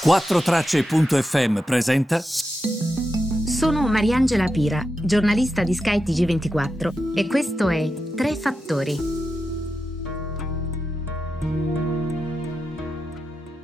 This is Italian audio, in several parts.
4Tracce.fm presenta. Sono Mariangela Pira, giornalista di Sky TG24 e questo è Tre Fattori.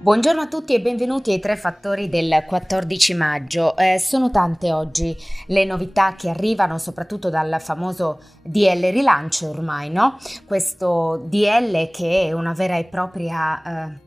Buongiorno a tutti e benvenuti ai Tre Fattori del 14 maggio. Eh, sono tante oggi le novità che arrivano soprattutto dal famoso DL rilancio ormai, no? Questo DL che è una vera e propria... Eh,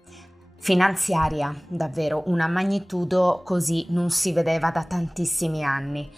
finanziaria, davvero una magnitudo così non si vedeva da tantissimi anni.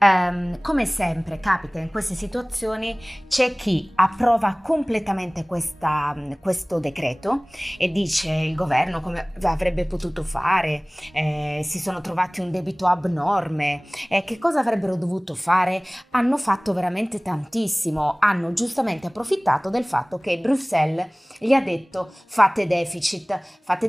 Um, come sempre capita in queste situazioni, c'è chi approva completamente questa, questo decreto e dice il governo come avrebbe potuto fare, eh, si sono trovati un debito abnorme, eh, che cosa avrebbero dovuto fare? Hanno fatto veramente tantissimo, hanno giustamente approfittato del fatto che Bruxelles gli ha detto fate deficit, fate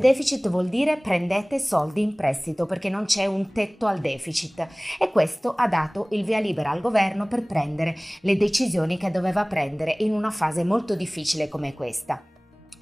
deficit vuol dire prendete soldi in prestito perché non c'è un tetto al deficit. E questo ha dato dato il via libera al governo per prendere le decisioni che doveva prendere in una fase molto difficile come questa.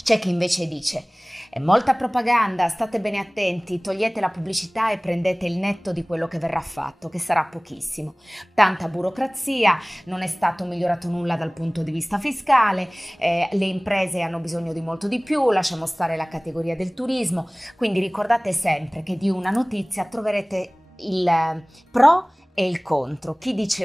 C'è chi invece dice è molta propaganda, state bene attenti, togliete la pubblicità e prendete il netto di quello che verrà fatto, che sarà pochissimo. Tanta burocrazia, non è stato migliorato nulla dal punto di vista fiscale, eh, le imprese hanno bisogno di molto di più, lasciamo stare la categoria del turismo, quindi ricordate sempre che di una notizia troverete il eh, pro e il contro, chi dice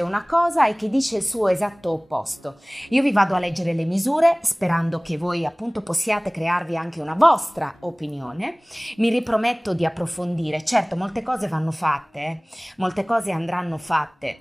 una cosa e chi dice il suo esatto opposto. Io vi vado a leggere le misure sperando che voi appunto possiate crearvi anche una vostra opinione. Mi riprometto di approfondire, certo molte cose vanno fatte, eh? molte cose andranno fatte,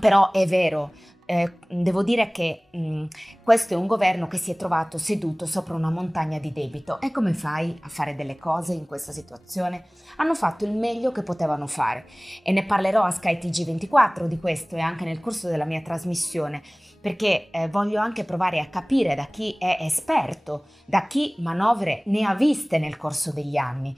però è vero, eh, devo dire che mh, mm, questo è un governo che si è trovato seduto sopra una montagna di debito. E come fai a fare delle cose in questa situazione? Hanno fatto il meglio che potevano fare e ne parlerò a Sky TG24 di questo e anche nel corso della mia trasmissione perché eh, voglio anche provare a capire da chi è esperto, da chi manovre ne ha viste nel corso degli anni,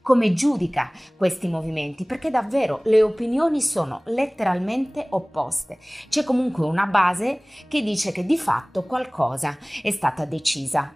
come giudica questi movimenti, perché davvero le opinioni sono letteralmente opposte. C'è comunque una base che dice che di fatto qualcosa è stata decisa.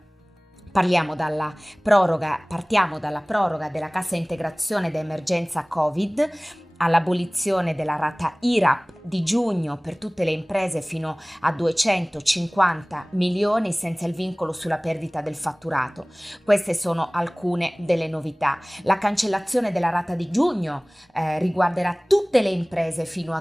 Parliamo dalla proroga, partiamo dalla proroga della cassa integrazione d'emergenza Covid all'abolizione della rata IRAP di giugno per tutte le imprese fino a 250 milioni senza il vincolo sulla perdita del fatturato. Queste sono alcune delle novità. La cancellazione della rata di giugno eh, riguarderà tutte le imprese fino a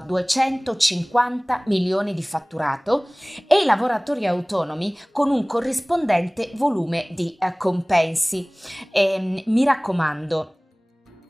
250 milioni di fatturato e i lavoratori autonomi con un corrispondente volume di eh, compensi. E, ehm, mi raccomando,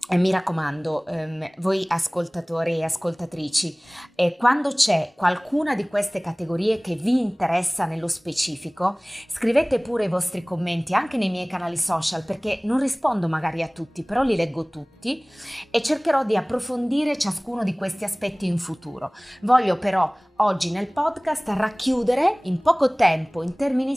e mi raccomando, ehm, voi ascoltatori e ascoltatrici, eh, quando c'è qualcuna di queste categorie che vi interessa nello specifico, scrivete pure i vostri commenti anche nei miei canali social perché non rispondo magari a tutti, però li leggo tutti e cercherò di approfondire ciascuno di questi aspetti in futuro. Voglio però oggi nel podcast racchiudere in poco tempo, in termini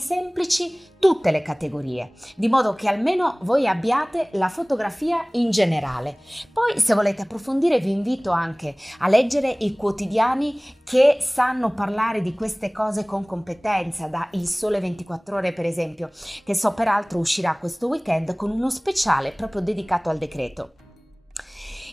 semplici, tutte le categorie, di modo che almeno voi abbiate la fotografia in generale. Poi se volete approfondire vi invito anche a leggere i quotidiani che sanno parlare di queste cose con competenza, da Il Sole 24 ore per esempio, che so peraltro uscirà questo weekend con uno speciale proprio dedicato al decreto.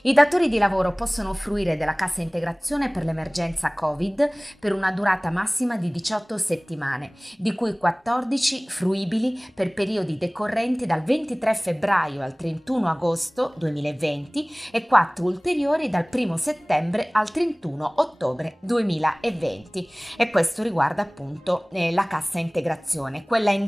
I datori di lavoro possono fruire della cassa integrazione per l'emergenza Covid per una durata massima di 18 settimane, di cui 14 fruibili per periodi decorrenti dal 23 febbraio al 31 agosto 2020 e 4 ulteriori dal 1 settembre al 31 ottobre 2020. E questo riguarda appunto eh, la cassa integrazione. Quella in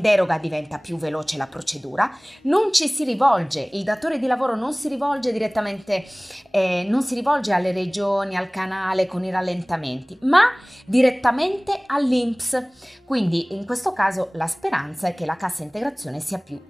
deroga diventa più veloce la procedura, non ci si rivolge, il datore di lavoro non si rivolge direttamente eh, non si rivolge alle regioni, al canale con i rallentamenti, ma direttamente all'INPS. Quindi in questo caso la speranza è che la cassa integrazione sia più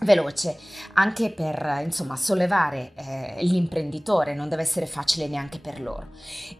veloce anche per insomma sollevare eh, l'imprenditore non deve essere facile neanche per loro.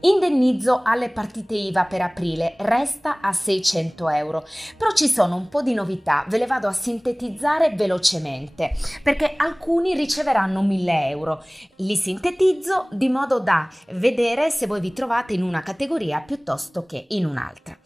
Indennizzo alle partite IVA per aprile resta a 600 euro. Però ci sono un po' di novità ve le vado a sintetizzare velocemente perché alcuni riceveranno 1000 euro. Li sintetizzo di modo da vedere se voi vi trovate in una categoria piuttosto che in un'altra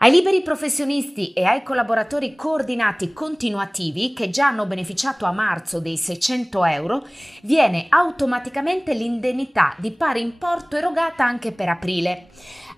Ai liberi professionisti e ai collaboratori coordinati continuativi che già hanno beneficiato a marzo dei 600 euro viene automaticamente l'indennità di pari importo erogata anche per aprile.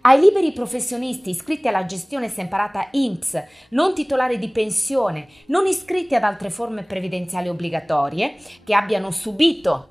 Ai liberi professionisti iscritti alla gestione separata INPS, non titolari di pensione, non iscritti ad altre forme previdenziali obbligatorie, che abbiano subito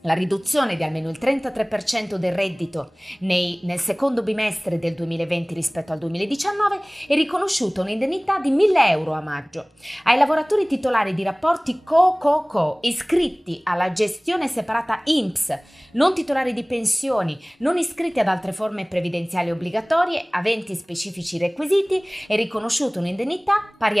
la riduzione di almeno il 33% del reddito nei, nel secondo bimestre del 2020 rispetto al 2019 è riconosciuta un'indennità di 1000 euro a maggio. Ai lavoratori titolari di rapporti co-co-co iscritti alla gestione separata INPS, non titolari di pensioni, non iscritti ad altre forme previdenziali obbligatorie, aventi specifici requisiti, è riconosciuta un'indennità pari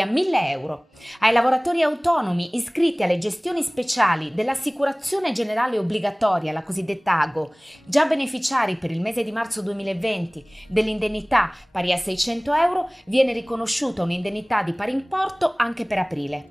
a 1000 euro. Ai lavoratori autonomi iscritti alle gestioni speciali dell'assicurazione generale obbligatoria obbligatoria, la cosiddetta AGO, già beneficiari per il mese di marzo 2020 dell'indennità pari a 600 euro, viene riconosciuta un'indennità di pari importo anche per aprile.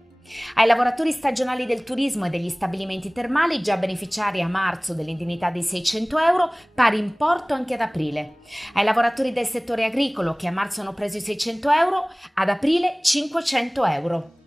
Ai lavoratori stagionali del turismo e degli stabilimenti termali, già beneficiari a marzo dell'indennità di 600 euro, pari importo anche ad aprile. Ai lavoratori del settore agricolo che a marzo hanno preso i 600 euro, ad aprile 500 euro.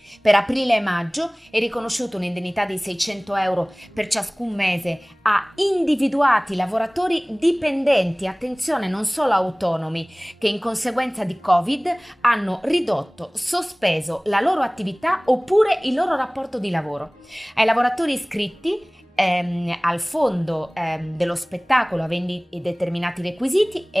Per aprile e maggio è riconosciuta un'indennità di 600 euro per ciascun mese a individuati lavoratori dipendenti, attenzione non solo autonomi, che in conseguenza di Covid hanno ridotto, sospeso la loro attività oppure il loro rapporto di lavoro. Ai lavoratori iscritti ehm, al fondo ehm, dello spettacolo avendo determinati requisiti è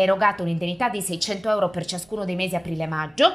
erogata un'indennità di 600 euro per ciascuno dei mesi aprile e maggio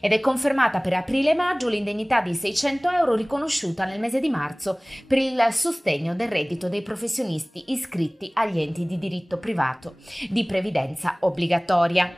ed è confermata per aprile e maggio l'indennità di 600 euro riconosciuta nel mese di marzo per il sostegno del reddito dei professionisti iscritti agli enti di diritto privato di previdenza obbligatoria.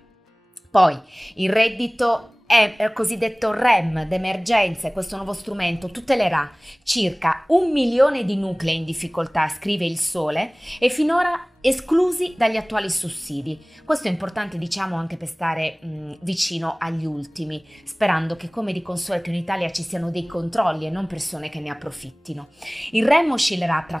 Poi il reddito il cosiddetto REM d'emergenza, questo nuovo strumento tutelerà circa un milione di nuclei in difficoltà, scrive il Sole, e finora esclusi dagli attuali sussidi. Questo è importante diciamo anche per stare mh, vicino agli ultimi, sperando che come di consueto in Italia ci siano dei controlli e non persone che ne approfittino. Il REM oscillerà tra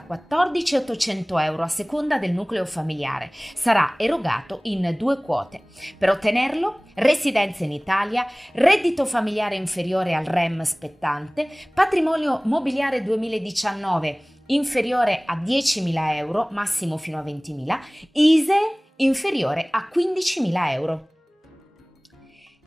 14 e 800 euro a seconda del nucleo familiare, sarà erogato in due quote. Per ottenerlo, residenza in Italia, reddito familiare inferiore al REM spettante, patrimonio mobiliare 2019 inferiore a 10.000 euro, massimo fino a 20.000, ISE inferiore a 15.000 euro.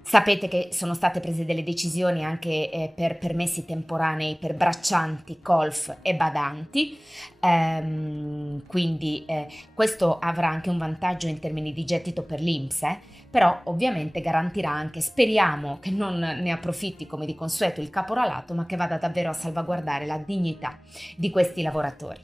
Sapete che sono state prese delle decisioni anche eh, per permessi temporanei per braccianti, colf e badanti, ehm, quindi eh, questo avrà anche un vantaggio in termini di gettito per l'Inps, eh? Però ovviamente garantirà anche, speriamo che non ne approfitti come di consueto il caporalato, ma che vada davvero a salvaguardare la dignità di questi lavoratori.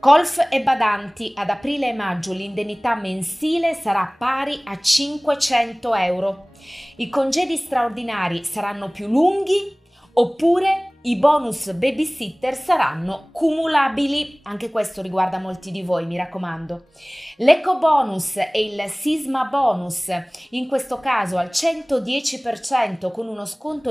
Colf e badanti ad aprile e maggio l'indennità mensile sarà pari a 500 euro. I congedi straordinari saranno più lunghi oppure i bonus babysitter saranno cumulabili, anche questo riguarda molti di voi, mi raccomando. L'eco bonus e il sisma bonus, in questo caso al 110% con uno sconto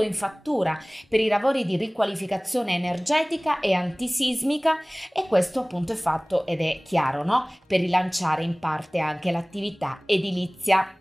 in fattura per i lavori di riqualificazione energetica e antisismica e questo appunto è fatto ed è chiaro, no? Per rilanciare in parte anche l'attività edilizia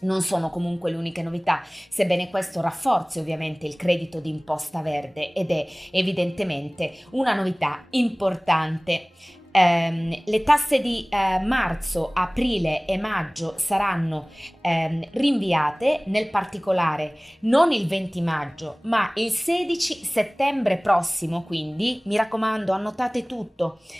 non sono comunque le uniche novità, sebbene questo rafforzi ovviamente il credito d'imposta verde ed è evidentemente una novità importante. Um, le tasse di uh, marzo, aprile e maggio saranno um, rinviate, nel particolare non il 20 maggio, ma il 16 settembre prossimo, quindi mi raccomando, annotate tutto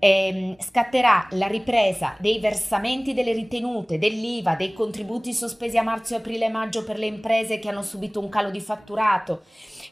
ehm, scatterà la ripresa dei versamenti delle ritenute, dell'IVA, dei contributi sospesi a marzo, aprile e maggio per le imprese che hanno subito un calo di fatturato,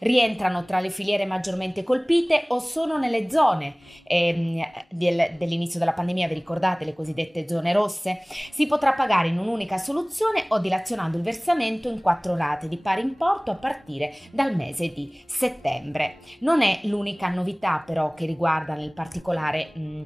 rientrano tra le filiere maggiormente colpite o sono nelle zone ehm, del, dell'inizio della pandemia, vi ricordate le cosiddette zone rosse? Si potrà pagare in un'unica soluzione o dilazionando il versamento in quattro rate di pari importo a partire dal mese di settembre. Non è l'unica novità però che riguarda nel particolare mh,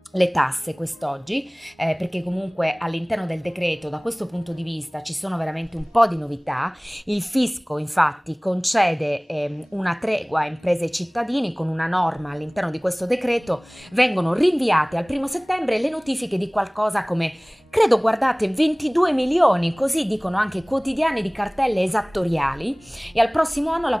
le tasse quest'oggi, eh, perché comunque all'interno del decreto da questo punto di vista ci sono veramente un po' di novità. Il fisco infatti concede eh, una tregua a imprese e cittadini con una norma all'interno di questo decreto, vengono rinviate al primo settembre le notifiche di qualcosa come, credo guardate, 22 milioni, così dicono anche i quotidiani di cartelle esattoriali, e al prossimo anno la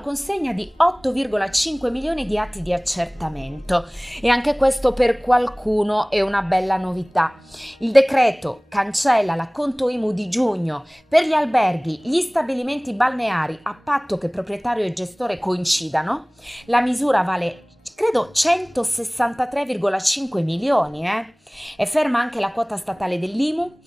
consegna di 8,5 milioni di atti di accertamento. E anche questo per qualcuno è una bella novità. Il decreto cancella l'acconto IMU di giugno per gli alberghi, gli stabilimenti balneari a patto che proprietario e gestore coincidano. La misura vale credo 163,5 milioni, eh? E ferma anche la quota statale dell'IMU,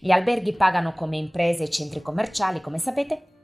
gli alberghi pagano come imprese e centri commerciali, come sapete,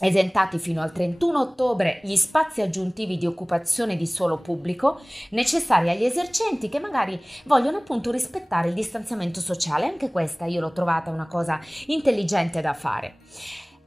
esentati fino al 31 ottobre gli spazi aggiuntivi di occupazione di suolo pubblico necessari agli esercenti che magari vogliono appunto rispettare il distanziamento sociale. Anche questa io l'ho trovata una cosa intelligente da fare.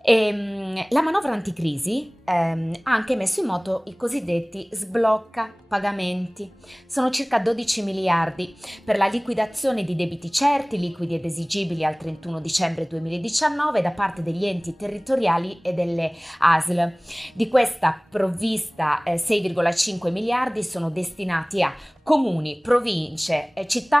E, ehm, la manovra anticrisi ehm, ha anche messo in moto i cosiddetti sblocca pagamenti. Sono circa 12 miliardi per la liquidazione di debiti certi, liquidi ed esigibili al 31 dicembre 2019 da parte degli enti territoriali e delle ASL. Di questa provvista eh, 6,5 miliardi sono destinati a comuni, province, eh, città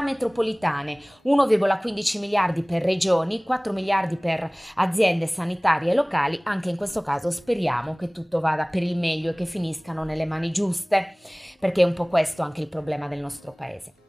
metropolitane, 1,15 miliardi per regioni, 4 miliardi per aziende sanitarie locali, anche in questo caso speriamo che tutto vada per il meglio e che finiscano nelle mani giuste, perché è un po' questo anche il problema del nostro paese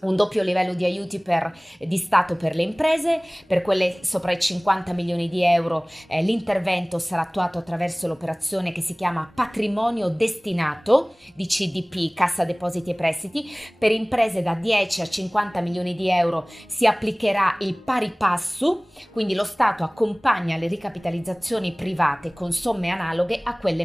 un doppio livello di aiuti per, di Stato per le imprese, per quelle sopra i 50 milioni di euro eh, l'intervento sarà attuato attraverso l'operazione che si chiama patrimonio destinato di CDP, Cassa Depositi e Prestiti, per imprese da 10 a 50 milioni di euro si applicherà il pari passo, quindi lo Stato accompagna le ricapitalizzazioni private con somme analoghe a quelle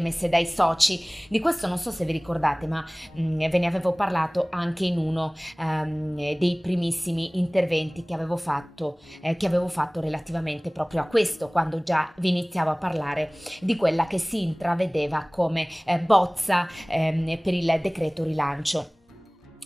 messe dai soci. Di questo non so se vi ricordate, ma mh, mm, ve ne avevo parlato anche in uno um, dei primissimi interventi che avevo, fatto, eh, che avevo fatto relativamente proprio a questo, quando già vi iniziavo a parlare di quella che si intravedeva come eh, bozza ehm, per il decreto rilancio.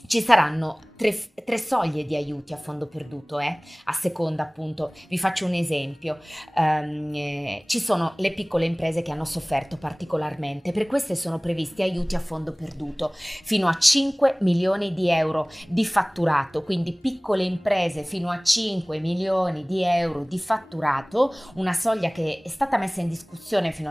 Ci saranno tre, tre, soglie di aiuti a fondo perduto, eh? a seconda appunto, vi faccio un esempio, um, eh, ci sono le piccole imprese che hanno sofferto particolarmente, per queste sono previsti aiuti a fondo perduto fino a 5 milioni di euro di fatturato, quindi piccole imprese fino a 5 milioni di euro di fatturato, una soglia che è stata messa in discussione fino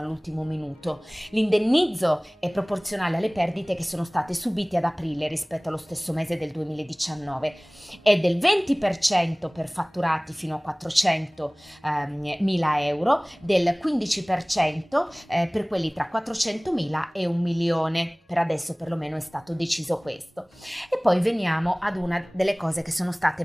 all'ultimo minuto. L'indennizzo è proporzionale alle perdite che sono state subite ad aprile rispetto allo stesso mese del 2019 2019 e del 20% per fatturati fino a 400 ehm, mila euro, del 15% eh, per quelli tra 400 mila e un milione. Per adesso perlomeno è stato deciso questo. E poi veniamo ad una delle cose che sono state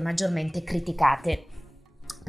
maggiormente criticate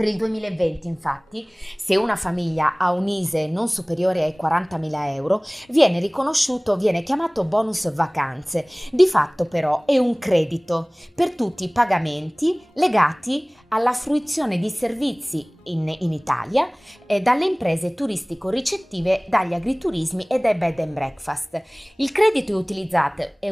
per il 2020, infatti, se una famiglia ha un ISE non superiore ai 40.000 euro, viene riconosciuto, viene chiamato bonus vacanze. Di fatto però è un credito per tutti i pagamenti legati alla fruizione di servizi in, in Italia eh, dalle imprese turistico-ricettive, dagli agriturismi e dai bed and breakfast. Il credito è, è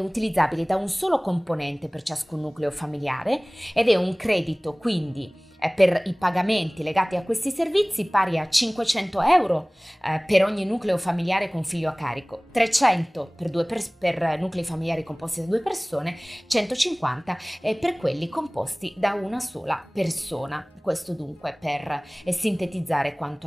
utilizzabile da un solo componente per ciascun nucleo familiare ed è un credito quindi per i pagamenti legati a questi servizi pari a 500 euro eh, per ogni nucleo familiare con figlio a carico, 300 per, due per, per nuclei familiari composti da due persone, 150 eh, per quelli composti da una sola persona. Questo dunque per eh, sintetizzare quanto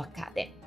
accade.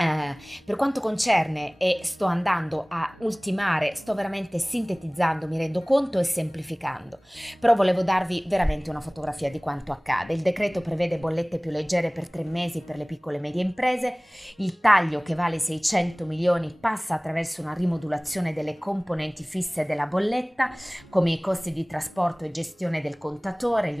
Eh, per quanto concerne, e sto andando a ultimare, sto veramente sintetizzando, mi rendo conto e semplificando, però volevo darvi veramente una fotografia di quanto accade. Il decreto prevede bollette più leggere per tre mesi per le piccole e medie imprese, il taglio che vale 600 milioni passa attraverso una rimodulazione delle componenti fisse della bolletta, come i costi di trasporto e gestione del contatore, gli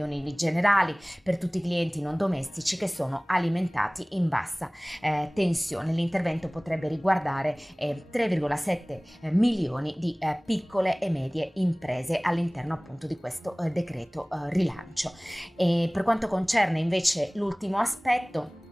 oneri generali per tutti i clienti non domestici che sono alimentati in bassa eh, tensione L'intervento potrebbe riguardare eh, 3,7 eh, milioni di eh, piccole e medie imprese all'interno appunto di questo eh, decreto eh, rilancio. E per quanto concerne invece l'ultimo aspetto,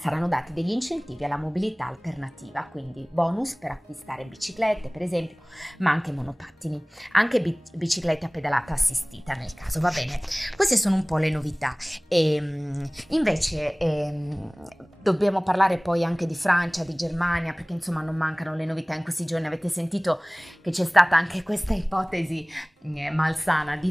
saranno dati degli incentivi alla mobilità alternativa, quindi bonus per acquistare biciclette per esempio, ma anche monopattini, anche bicicletta pedalata assistita nel caso, va bene. Queste sono un po' le novità. E, ehm, invece ehm, dobbiamo parlare poi anche di Francia, di Germania, perché insomma non mancano le novità in questi giorni. Avete sentito che c'è stata anche questa ipotesi malsana di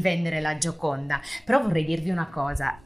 vendere la Gioconda, però vorrei dirvi una cosa,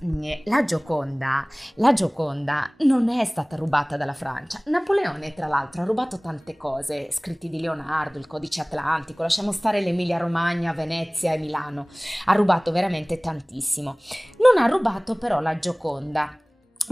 la Gioconda, la Gioconda non è stata rubata dalla Francia. Napoleone, tra l'altro, ha rubato tante cose, scritti di Leonardo, il codice atlantico, lasciamo stare l'Emilia Romagna, Venezia e Milano. Ha rubato veramente tantissimo. Non ha rubato però la Gioconda.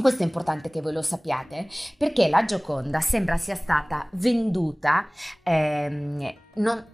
Questo è importante che voi lo sappiate perché la Gioconda sembra sia stata venduta ehm, non,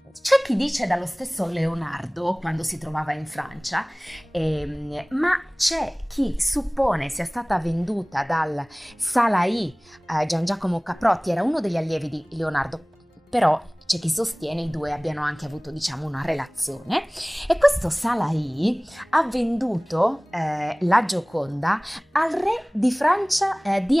c'è chi dice dallo stesso Leonardo quando si trovava in Francia, ehm, ma c'è chi suppone sia stata venduta dal Salai eh, Gian Giacomo Caprotti, era uno degli allievi di Leonardo, però c'è chi sostiene i due abbiano anche avuto diciamo una relazione. E questo Salai ha venduto eh, la Gioconda al re di Francia eh, di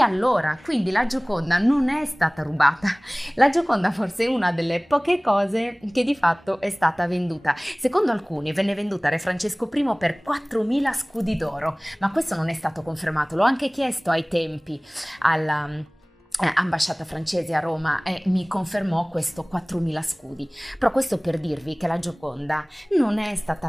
allora, quindi la Gioconda non è stata rubata, la Gioconda forse è una delle poche cose che di fatto è stata venduta. Secondo alcuni venne venduta a re Francesco I per 4.000 scudi d'oro, ma questo non è stato confermato, l'ho anche chiesto ai tempi alla eh, ambasciata francese a Roma e mi confermò questo 4.000 scudi. Però questo per dirvi che la Gioconda non è stata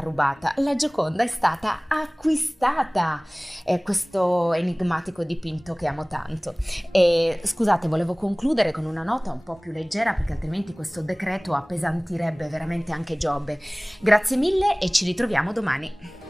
rubata, la Gioconda è stata acquistata. È questo enigmatico dipinto che amo tanto. E scusate, volevo concludere con una nota un po' più leggera perché altrimenti questo decreto appesantirebbe veramente anche Giobbe. Grazie mille e ci ritroviamo domani.